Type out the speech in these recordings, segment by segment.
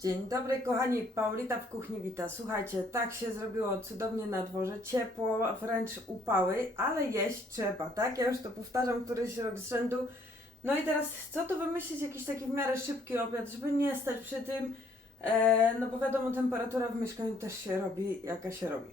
Dzień dobry kochani, Paulita w kuchni wita. Słuchajcie, tak się zrobiło cudownie na dworze, ciepło, wręcz upały, ale jeść trzeba, tak? Ja już to powtarzam któryś rok z rzędu. No i teraz co tu wymyślić, jakiś taki w miarę szybki obiad, żeby nie stać przy tym, e, no bo wiadomo, temperatura w mieszkaniu też się robi, jaka się robi.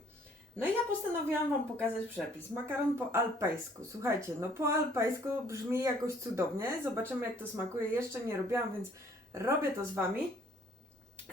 No i ja postanowiłam Wam pokazać przepis. Makaron po alpejsku. Słuchajcie, no po alpejsku brzmi jakoś cudownie. Zobaczymy jak to smakuje. Jeszcze nie robiłam, więc robię to z Wami.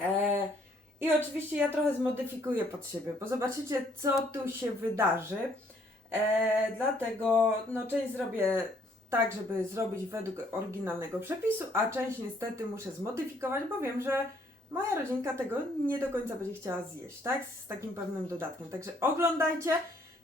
E, I oczywiście ja trochę zmodyfikuję pod siebie, bo zobaczycie, co tu się wydarzy. E, dlatego no, część zrobię tak, żeby zrobić według oryginalnego przepisu, a część niestety muszę zmodyfikować, bo wiem, że moja rodzinka tego nie do końca będzie chciała zjeść, tak? Z takim pewnym dodatkiem. Także oglądajcie,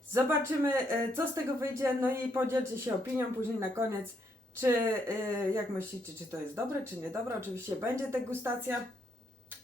zobaczymy, e, co z tego wyjdzie, no i podzielcie się opinią później na koniec, czy e, jak myślicie, czy to jest dobre, czy niedobre. Oczywiście będzie degustacja.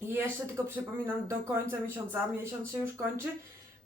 I jeszcze tylko przypominam, do końca miesiąca, miesiąc się już kończy,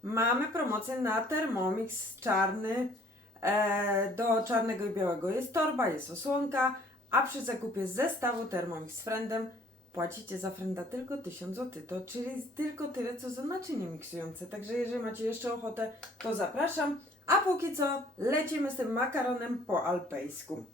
mamy promocję na Thermomix czarny. E, do czarnego i białego jest torba, jest osłonka, a przy zakupie zestawu Thermomix z Friendem płacicie za Frienda tylko 1000 zł, to czyli tylko tyle, co za naczynie miksujące. Także jeżeli macie jeszcze ochotę, to zapraszam. A póki co lecimy z tym makaronem po alpejsku.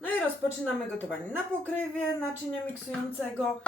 No i rozpoczynamy gotowanie na pokrywie naczynia miksującego.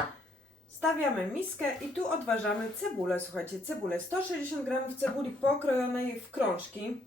Stawiamy miskę i tu odważamy cebulę. Słuchajcie, cebulę 160 g cebuli pokrojonej w krążki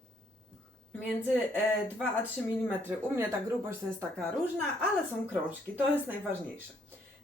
między e, 2 a 3 mm. U mnie ta grubość to jest taka różna, ale są krążki, to jest najważniejsze.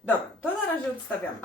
Dobra, to na razie odstawiamy.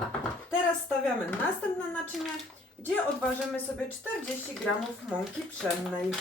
Teraz stawiamy następne naczynie, gdzie odważymy sobie 40 g mąki pszennej.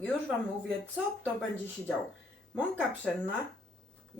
Już Wam mówię, co to będzie się działo. Mąka pszenna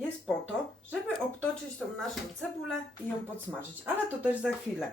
jest po to, żeby obtoczyć tą naszą cebulę i ją podsmażyć. Ale to też za chwilę.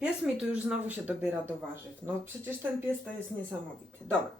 Pies mi tu już znowu się dobiera do warzyw. No przecież ten pies to jest niesamowity. Dobra.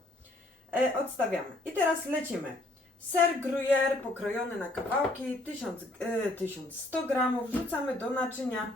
E, odstawiamy. I teraz lecimy. Ser gruyère pokrojony na kawałki, 1000, e, 1100 gramów. Wrzucamy do naczynia.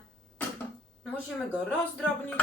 Musimy go rozdrobnić.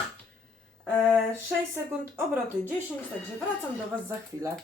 E, 6 sekund, obroty 10, także wracam do Was za chwilę.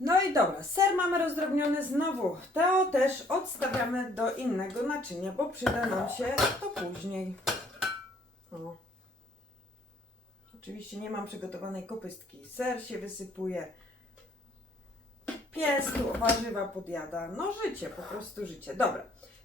No i dobra, ser mamy rozdrobniony znowu. To też odstawiamy do innego naczynia, bo przyda nam się to później. O. Oczywiście nie mam przygotowanej kopystki. Ser się wysypuje. Pies tu warzywa podjada. No życie, po prostu życie. Dobra,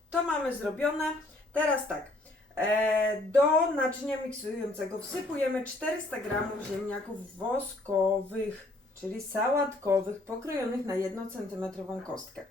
to mamy zrobione. Teraz tak. E, do naczynia miksującego wsypujemy 400 g ziemniaków woskowych, czyli sałatkowych, pokrojonych na 1 cm kostkę.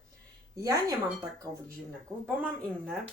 Ja nie mam takowych ziemniaków, bo mam inne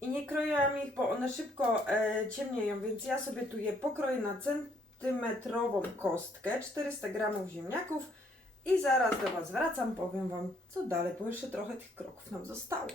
i nie kroiłam ich, bo one szybko e, ciemnieją, więc ja sobie tu je pokroję na centymetrową kostkę, 400 g ziemniaków i zaraz do Was wracam, powiem Wam co dalej, bo jeszcze trochę tych kroków nam zostało.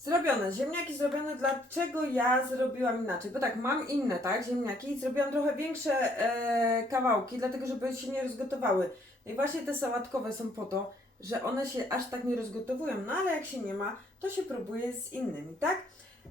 Zrobione, ziemniaki zrobione, dlaczego ja zrobiłam inaczej? Bo tak, mam inne, tak, ziemniaki i zrobiłam trochę większe e, kawałki, dlatego żeby się nie rozgotowały. No i właśnie te sałatkowe są po to, że one się aż tak nie rozgotowują, no ale jak się nie ma, to się próbuje z innymi, tak?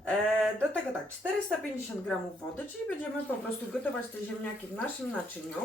E, do tego tak, 450 g wody, czyli będziemy po prostu gotować te ziemniaki w naszym naczyniu.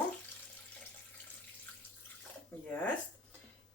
Jest.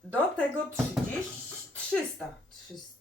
Do tego 30, 300, 300,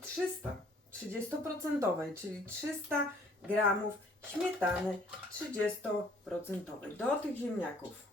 300, 30%, czyli 300 gramów śmietany 30% do tych ziemniaków.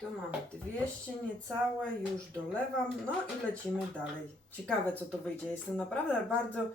Tu mamy 200 niecałe, już dolewam, no i lecimy dalej. Ciekawe co to wyjdzie, jestem naprawdę bardzo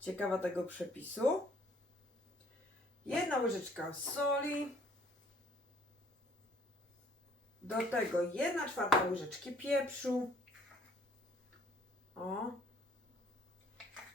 ciekawa tego przepisu. Jedna łyżeczka soli, do tego 1 czwarta łyżeczki pieprzu. O.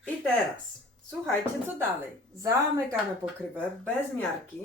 I teraz, słuchajcie, co dalej? Zamykamy pokrywę bez miarki.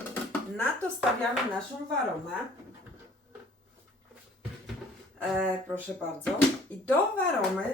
Na to stawiamy naszą waromę. E, proszę bardzo. I do waromy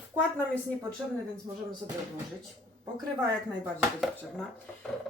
wkład nam jest niepotrzebny, więc możemy sobie odłożyć. Pokrywa jak najbardziej będzie potrzebna.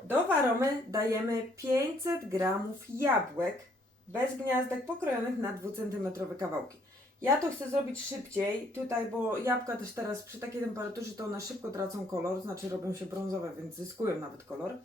Do waromy dajemy 500 gramów jabłek bez gniazdek pokrojonych na 2 cm kawałki. Ja to chcę zrobić szybciej tutaj, bo jabłka też teraz przy takiej temperaturze to one szybko tracą kolor, znaczy robią się brązowe, więc zyskują nawet kolor.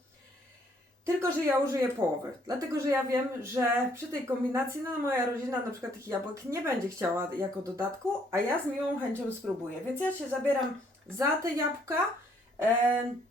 Tylko, że ja użyję połowy, dlatego, że ja wiem, że przy tej kombinacji, no moja rodzina na przykład tych jabłek nie będzie chciała jako dodatku, a ja z miłą chęcią spróbuję. Więc ja się zabieram za te jabłka. em,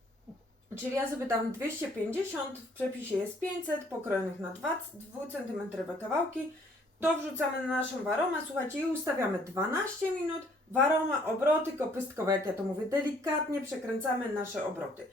Czyli ja sobie dam 250, w przepisie jest 500, pokrojonych na 2, 2 cm kawałki. To wrzucamy na naszą waromę, słuchajcie, i ustawiamy 12 minut. Waroma, obroty kopystkowe, jak ja to mówię, delikatnie przekręcamy nasze obroty.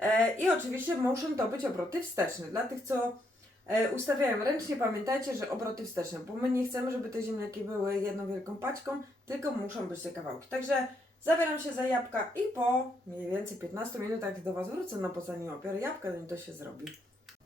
E, I oczywiście muszą to być obroty wsteczne. Dla tych, co e, ustawiają ręcznie, pamiętajcie, że obroty wsteczne, bo my nie chcemy, żeby te ziemniaki były jedną wielką paćką, tylko muszą być te kawałki. Także zabieram się za jabłka i po mniej więcej 15 minutach do Was wrócę, no bo zanim opiorę jabłka, no i to się zrobi.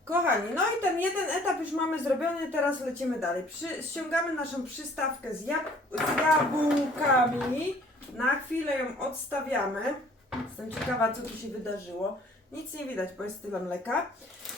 Kochani, no i ten jeden etap już mamy zrobiony, teraz lecimy dalej. Przy, ściągamy naszą przystawkę z, jab, z jabłkami. Na chwilę ją odstawiamy. Jestem ciekawa, co tu się wydarzyło. Nic nie widać, bo jest tyle mleka.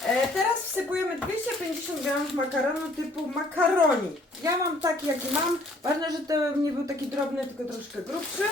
E, teraz wsypujemy 250 g makaronu typu makaroni. Ja mam taki, jaki mam. Ważne, że to nie był taki drobny, tylko troszkę grubszy.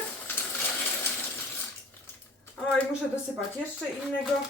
Oj, muszę dosypać jeszcze innego.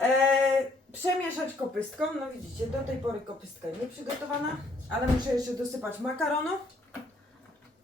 E, przemieszać kopystką. No widzicie, do tej pory kopystka nie przygotowana, ale muszę jeszcze dosypać makaronu.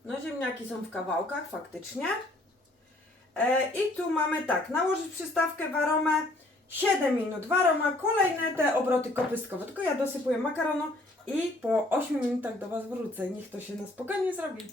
No ziemniaki są w kawałkach, faktycznie. E, I tu mamy tak, nałożyć przystawkę waromę 7 minut waroma, kolejne te obroty kopystkowe. Tylko ja dosypuję makaronu i po 8 minutach do Was wrócę. Niech to się na spokojnie zrobi.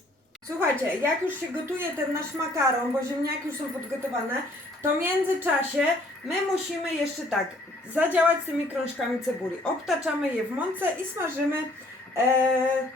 Słuchajcie, jak już się gotuje ten nasz makaron, bo ziemniaki już są podgotowane, to w międzyczasie my musimy jeszcze tak zadziałać z tymi krążkami cebuli. Obtaczamy je w mące i smażymy e,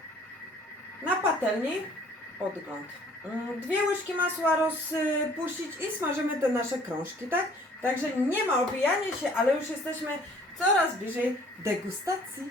na patelni podgląd. Mm, Dwie łyżki masła rozpuścić i smażymy te nasze krążki, tak? Także nie ma obijania się, ale już jesteśmy coraz bliżej degustacji.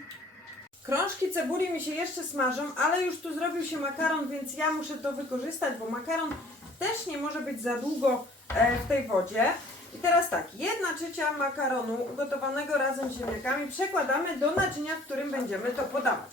Krążki cebuli mi się jeszcze smażą, ale już tu zrobił się makaron, więc ja muszę to wykorzystać, bo makaron też nie może być za długo e, w tej wodzie. I teraz tak, jedna trzecia makaronu ugotowanego razem z ziemniakami przekładamy do naczynia, w którym będziemy to podawać.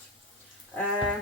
E,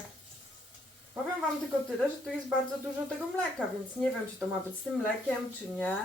powiem Wam tylko tyle, że tu jest bardzo dużo tego mleka, więc nie wiem, czy to ma być z tym mlekiem, czy nie.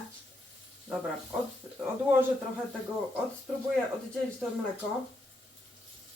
Dobra, od, odłożę trochę tego, od, spróbuję oddzielić to mleko.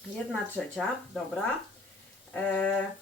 Jedna trzecia, dobra. E,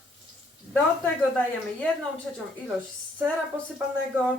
do tego dajemy jedną trzecią ilość sera posypanego.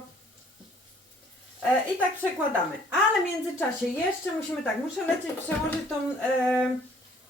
E, I tak przekładamy. Ale w międzyczasie jeszcze musimy tak, muszę lecieć, przełożyć tą e,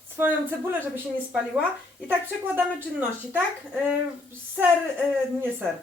swoją cebulę, żeby się nie spaliła. I tak przekładamy czynności, tak? E, ser, e, nie ser.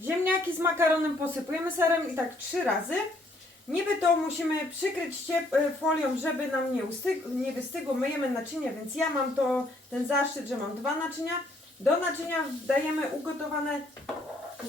Ziemniaki z makaronem posypujemy serem i tak trzy razy. Niby to musimy przykryć ciep- e, folią, żeby nam nie, ustyg- nie wystygło. Myjemy naczynia, więc ja mam to ten zaszczyt, że mam dwa naczynia. Do naczynia dajemy ugotowane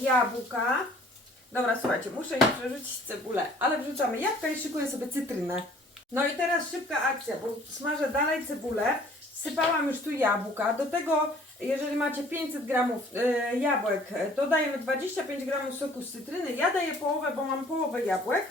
jabłka. Dobra, słuchajcie, muszę już przerzucić cebulę, ale wrzucamy jabłka i szykuję sobie cytrynę. No i teraz szybka akcja, bo smażę dalej cebulę. Wsypałam już tu jabłka. Do tego, jeżeli macie 500 gramów e, jabłek, to dajemy 25 gramów soku z cytryny. Ja daję połowę, bo mam połowę jabłek.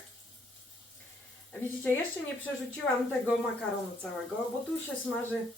Widzicie, jeszcze nie przerzuciłam tego makaronu całego, bo tu się smaży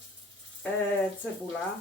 e, cebula.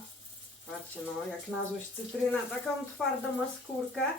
Patrzcie, no, jak na złość cytryna, taką twardą ma skórkę.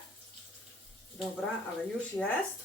Dobra, ale już jest.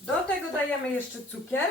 Do tego dajemy jeszcze cukier.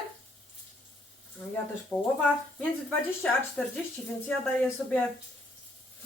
No, Ja też połowa. Między 20 a 40, więc ja daję sobie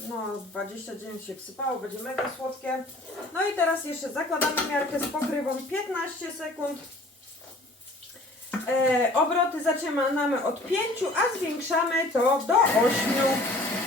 no 29 się wsypało, będzie mega słodkie. No i teraz jeszcze zakładamy miarkę z pokrywą 15 sekund. E, obroty zaczynamy od 5, a zwiększamy to do 8.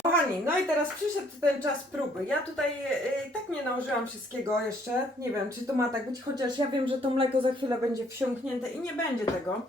Kochani, no i teraz przyszedł ten czas próby. Ja tutaj e, tak nie nałożyłam wszystkiego jeszcze. Nie wiem, czy to ma tak być, chociaż ja wiem, że to mleko za chwilę będzie wsiąknięte i nie będzie tego.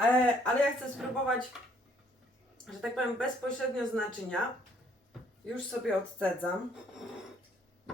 E, ale ja chcę spróbować, że tak powiem, bezpośrednio z naczynia. Już sobie odcedzam.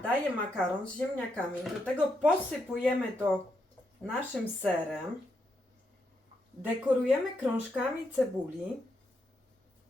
Daję makaron z ziemniakami. Do tego posypujemy to naszym serem. Dekorujemy krążkami cebuli.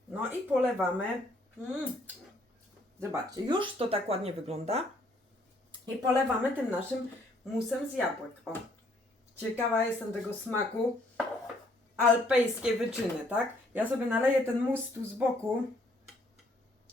No i polewamy. Mm. Zobaczcie, już to tak ładnie wygląda. I polewamy tym naszym musem z jabłek. O, ciekawa jestem tego smaku. Alpejskie wyczyny, tak? Ja sobie naleję ten mus tu z boku,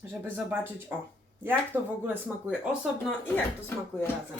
żeby zobaczyć, o, jak to w ogóle smakuje osobno i jak to smakuje razem.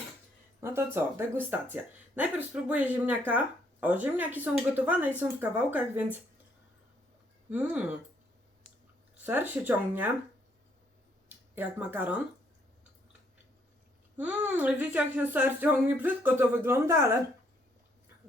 No to co, degustacja. Najpierw spróbuję ziemniaka. O, ziemniaki są gotowane i są w kawałkach, więc mmm, ser się ciągnie jak makaron. Mmm, widzicie jak się ser ciągnie, brzydko to wygląda, ale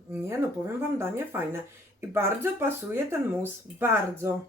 nie no, powiem Wam, danie fajne. i bardzo pasuje ten mus, bardzo.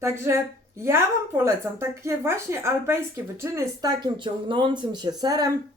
Także ja Wam polecam takie właśnie alpejskie wyczyny z takim ciągnącym się serem.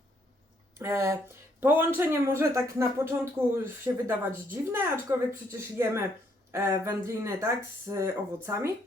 E, połączenie może tak na początku się wydawać dziwne, aczkolwiek przecież jemy e, wędliny, tak, z owocami.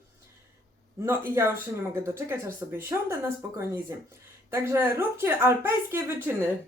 No i ja już się nie mogę doczekać, aż sobie siądę na spokojnie i zjem. Także róbcie alpejskie wyczyny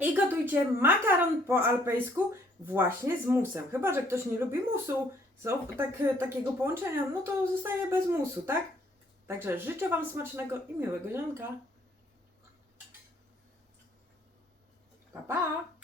i gotujcie makaron po alpejsku właśnie z musem. Chyba, że ktoś nie lubi musu, so, tak, takiego połączenia, no to zostaje bez musu, tak? Także życzę Wam smacznego i miłego dzionka. Pa, pa!